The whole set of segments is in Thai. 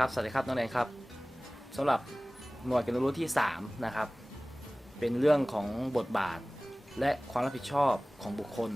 ครับสวัสดีครับน้องแนนครับสำหรับหน่วยการเรียนรู้ที่3นะครับเป็นเรื่องของบทบาท และความรับผิดชอบของบุคคล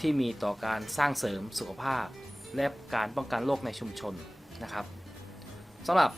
ที่มีต่อการสร้างเสริมสุขภาพ และการป้องกันโรคในชุมชนนะครับสำหรับ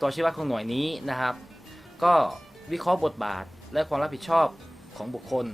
ตัวชี้วัดของหน่วยนี้นะครับ ก็วิเคราะห์บทบาทและความรับผิดชอบของบุคคล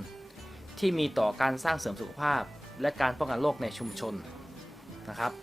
ที่มีต่อการสร้างเสริมสุขภาพ และการป้องกันโรคในชุมชนนะครับ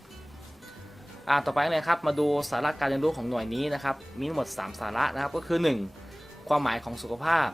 อ่าต่อไปนะครับมาดูสาระการเรียนรู้ของหน่วยนี้นะครับมีทั้งหมด 3 สาระนะครับก็คือ 1. ความหมายของสุขภาพ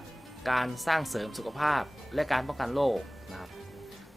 การสร้างเสริมสุขภาพ และการป้องกันโรคนะครับ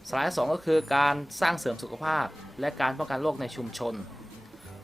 สาระที่สองก็คือการสร้างเสริมสุขภาพ และการป้องกันโรคในชุมชน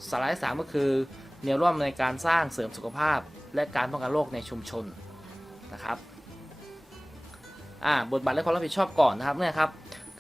สาระที่สามก็คือแนวร่วมในการสร้างเสริมสุขภาพ และการป้องกันโรคในชุมชนนะครับอ่าบทบาทและความรับผิดชอบก่อนนะครับเนี่ยครับ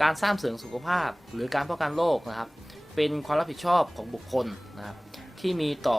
การสร้างเสริมสุขภาพ หรือการป้องกันโรคนะครับ เป็นความรับผิดชอบของบุคคลนะครับที่มีต่อ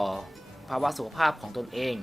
ภาวะสุขภาพของตนเอง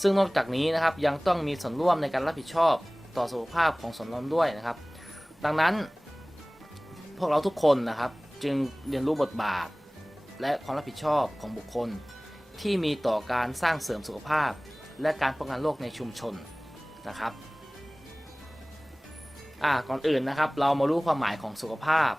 ซึ่งนอกจากนี้นะครับยังต้องมีส่วนร่วมในการรับผิดชอบต่อสุขภาพของส่วนรวมด้วยนะครับ ดังนั้นพวกเราทุกคนนะครับจึงเรียนรู้บทบาท และความรับผิดชอบของบุคคล ที่มีต่อการสร้างเสริมสุขภาพ และการป้องกันโรคในชุมชนนะครับอ่าก่อนอื่นนะครับ เรามารู้ความหมายของสุขภาพ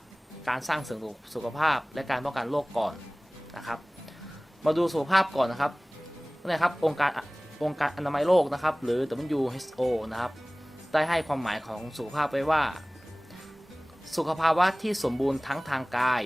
การสร้างเสริมสุขภาพ และการป้องกันโรคก่อนนะครับ มาดูสุขภาพก่อนนะครับนี่ครับองค์การองค์การอนามัยโลกนะครับ หรือ WHO นะครับ ได้ให้ความหมายของสุขภาพไว้ว่า สุขภาวะที่สมบูรณ์ทั้งทางกาย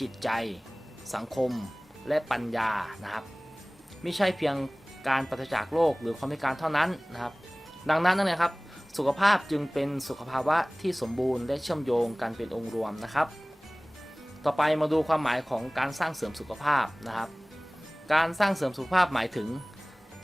จิตใจ สังคม และปัญญานะครับ ไม่ใช่เพียงการปราศจากโรคหรือความพิการเท่านั้นนะครับ ดังนั้นนั่นเองครับ สุขภาพจึงเป็นสุขภาวะที่สมบูรณ์และเชื่อมโยงกันเป็นองค์รวมนะครับ ต่อไปมาดูความหมายของการสร้างเสริมสุขภาพนะครับ การสร้างเสริมสุขภาพหมายถึง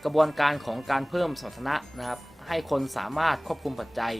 กระบวนการของการเพิ่มสมรรถนะนะครับ ให้คนสามารถควบคุมปัจจัย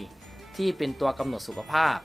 ที่เป็นตัวกำหนดสุขภาพ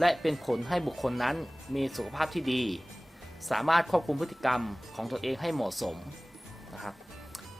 และเป็นผลให้บุคคลนั้นมีสุขภาพที่ดี สามารถควบคุมพฤติกรรมของตัวเองให้เหมาะสมนะครับ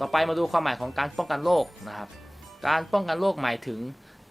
ต่อไปมาดูความหมายของการป้องกันโรคนะครับ การป้องกันโรคหมายถึง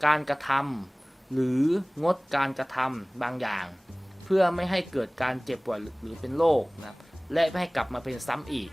การกระทำหรืองดการกระทำบางอย่าง พื่อไม่ให้เกิดการเจ็บป่วยหรือเป็นโรคนะครับและไม่ให้กลับมาเป็นซ้ำอีก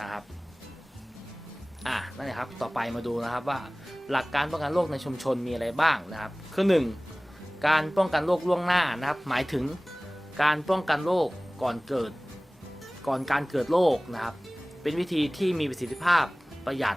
นะครับอะนั่นแหละครับต่อไปมาดูนะครับว่าหลักการป้องกันโรคในชุมชนมีอะไรบ้างนะครับคือหนึ่งการป้องกันโรคล่วงหน้านะครับ หมายถึงการป้องกันโรคก่อนเกิด ก่อนการเกิดโรคนะครับ เป็นวิธีที่มีประสิทธิภาพประหยัด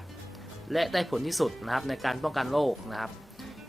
และได้ผลที่สุดนะครับในการป้องกันโรคนะครับ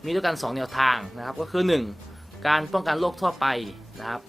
มีด้วยกัน 2 แนวทางนะครับก็คือ 1. การป้องกันโรคทั่วไปนะครับ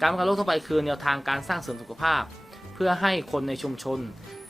การป้องกันโรคทั่วไปคือแนวทางการสร้างเสริมสุขภาพ เพื่อให้คนในชุมชน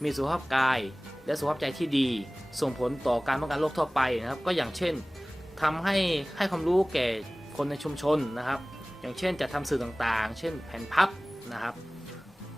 มีสุขภาพกาย และสุขภาพใจที่ดี ส่งผลต่อการป้องกันโรคทั่วไปนะครับ ก็อย่างเช่นทำให้ให้ความรู้แก่คนในชุมชนนะครับ อย่างเช่นจะทำสื่อต่างๆ เช่นแผ่นพับนะครับ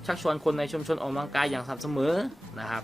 ชักชวนคนในชุมชนออกกำลังกายอย่างสม่ำเสมอนะครับ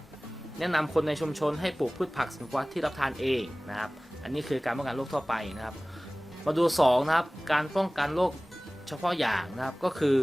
แนะนำคนในชุมชนให้ปลูกพืชผักสมุนไพรที่รับทานเองนะครับ อันนี้คือการป้องกันโรคทั่วไปนะครับ มาดู2นะครับการป้องกันโรคเฉพาะอย่างนะครับก็คือ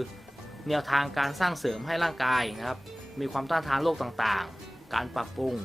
แนวทางการสร้างเสริมให้ร่างกายนะครับ มีความต้านทานโรคต่างๆ การปรับปรุง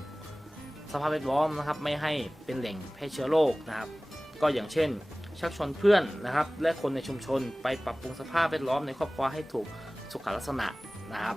สภาพแวดล้อมนะครับไม่ให้เป็นแหล่งแพร่เชื้อโรคนะครับ ก็อย่างเช่น ชักชวนเพื่อนนะครับ และคนในชุมชนไปปรับปรุงสภาพแวดล้อมในครอบครัวให้ถูกสุขลักษณะนะครับ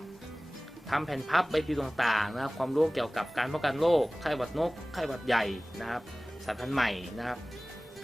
ทำแผ่นพับใบปลิวต่างๆนะครับ ความรู้เกี่ยวกับการป้องกันโรคไข้หวัดนกไข้หวัดใหญ่นะครับสายพันธุ์ใหม่นะครับ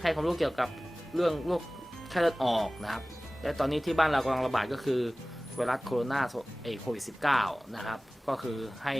ให้ความรู้เกี่ยวกับ เรื่องโรคไข้เลือดออกนะครับ และตอนนี้ที่บ้านเรากำลังระบาดก็คือไวรัสโคโรนาเอโควิด -19 นะครับ ก็คือให้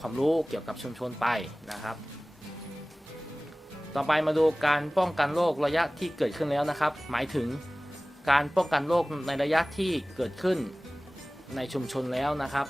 ความรู้เกี่ยวกับชุมชนไปนะครับ ต่อไปมาดูการป้องกันโรคระยะที่เกิดขึ้นแล้วนะครับ หมายถึงการป้องกันโรคในระยะที่เกิดขึ้นในชุมชนแล้วนะครับ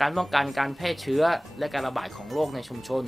การป้องกันการแพร่เชื้อและการระบาดของโรคในชุมชน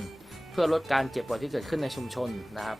เพื่อลดการเจ็บป่วยที่เกิดขึ้นในชุมชนนะครับ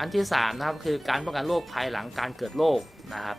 อันที่3นะครับคือการป้องกันโรคภายหลังการเกิดโรคนะครับ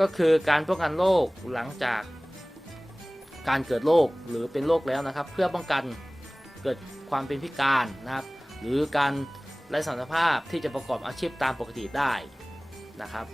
ก็คือการป้องกันโรคหลังจากการเกิดโรคหรือเป็นโรคแล้วนะครับ เพื่อป้องกันเกิดความเป็นพิการนะครับ หรือการไร้สมรภาพที่จะประกอบอาชีพตามปกติได้นะครับ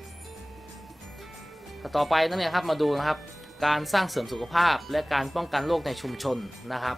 ต่อไปนั่นเองครับมาดูนะครับ การสร้างเสริมสุขภาพและการป้องกันโรคในชุมชนนะครับ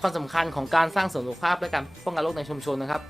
ความสำคัญของการสร้างเสริมสุขภาพและการป้องกันโรคในชุมชนนะครับ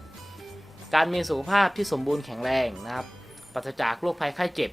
การมีสุขภาพที่สมบูรณ์แข็งแรงนะครับปราศจากโรคภัยไข้เจ็บ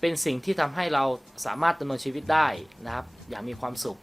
เป็นสิ่งที่ทำให้เราสามารถดำเนินชีวิตได้นะครับ อย่างมีความสุข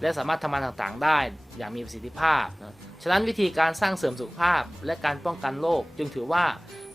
และสามารถทำงานต่างๆ ได้อย่างมีประสิทธิภาพนะฉะนั้นวิธีการสร้างเสริมสุขภาพ และการป้องกันโรคจึงถือว่า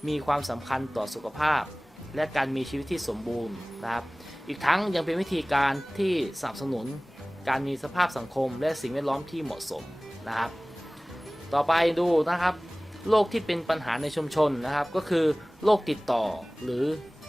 มีความสำคัญต่อสุขภาพ และการมีชีวิตที่สมบูรณ์นะครับ อีกทั้งยังเป็นวิธีการที่สนับสนุน การมีสภาพสังคม และสิ่งแวดล้อมที่เหมาะสมนะครับ ต่อไปดูนะครับ โรคที่เป็นปัญหาในชุมชนนะครับ ก็คือโรคติดต่อหรือ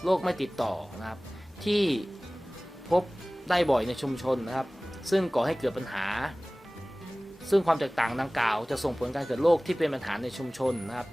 โรคไม่ติดต่อนะครับ ที่พบได้บ่อยในชุมชนนะครับ ซึ่งก่อให้เกิดปัญหา ซึ่งความแตกต่างดังกล่าว จะส่งผลการเกิดโรคที่เป็นปัญหาในชุมชนนะครับ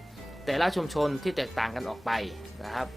แต่ละชุมชนที่แตกต่างกันออกไปนะครับ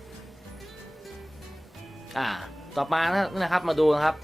อ่าต่อมานะครับมาดูนะครับ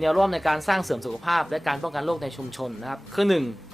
แนวร่วมในการสร้างเสริมสุขภาพและการป้องกันโรคในชุมชนนะครับคือ 1.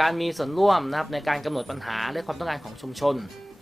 การมีส่วนร่วมนะครับในการกำหนดปัญหาและความต้องการของชุมชน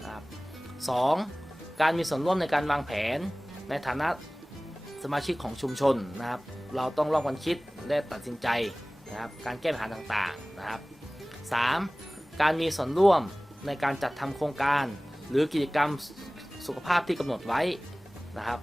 นะครับสองการมีส่วนร่วมในการวางแผน ในฐานะสมาชิกของชุมชนนะครับ เราต้องร่วมกันคิดและตัดสินใจนะครับ การแก้ปัญหาต่างๆนะครับ 3. การมีส่วนร่วมในการจัดทำโครงการ หรือกิจกรรมสุขภาพที่กำหนดไว้นะครับ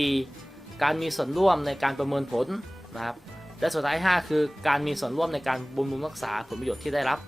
4. การมีส่วนร่วมในการประเมินผลนะครับ และสุดท้าย 5 คือการมีส่วนร่วมในการบำรุงรักษาผลประโยชน์ที่ได้รับ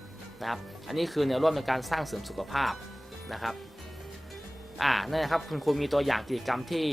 นะครับ อันนี้คือแนวร่วมในการสร้างเสริมสุขภาพนะครับอ่านั่นนะครับคุณครูมีตัวอย่างกิจกรรมที่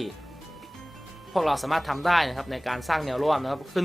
พวกเราสามารถทำได้นะครับในการสร้างแนวร่วมนะครับคือ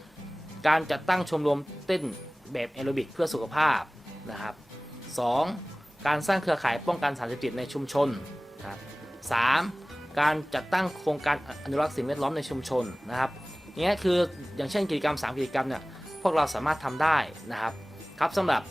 1. การจัดตั้งชมรมเต้นแบบแอโรบิกเพื่อสุขภาพนะครับ 2. การสร้างเครือข่ายป้องกันสารเสพติดในชุมชนนะครับ 3. การจัดตั้งโครงการอนุรักษ์สิ่งแวดล้อมในชุมชนนะครับ เงี้ยคืออย่างเช่นกิจกรรม 3 กิจกรรมเนี่ยพวกเราสามารถทำได้นะครับ ครับสำหรับ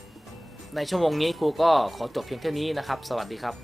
ในชั่วโมงนี้ครูก็ขอจบเพียงเท่านี้นะครับ สวัสดีครับ